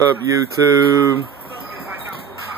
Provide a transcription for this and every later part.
up YouTube?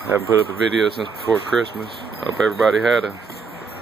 Haven't put up a video since before Christmas. Hope everybody had a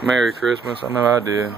Merry Christmas. I know I did.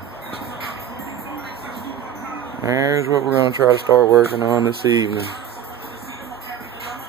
Here's what we're going to try to start working on this evening.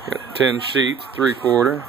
Got 10 sheets, 3 quarter.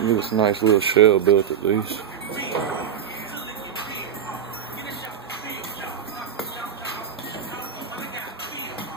Give us a nice little shell built at least.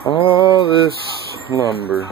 All this lumber.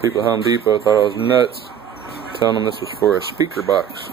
People at Home Depot thought I was nuts telling them this was for a speaker box.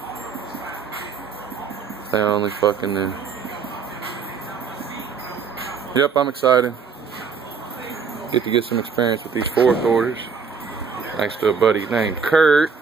They only fucking knew. Yep, I'm excited. Get to get some experience with these four quarters. Thanks to a buddy named Kurt.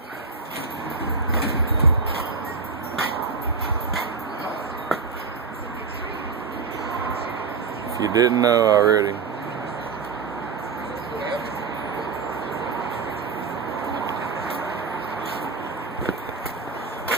If you didn't know already.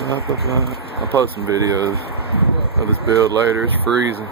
I'll post some videos of this build later. It's freezing.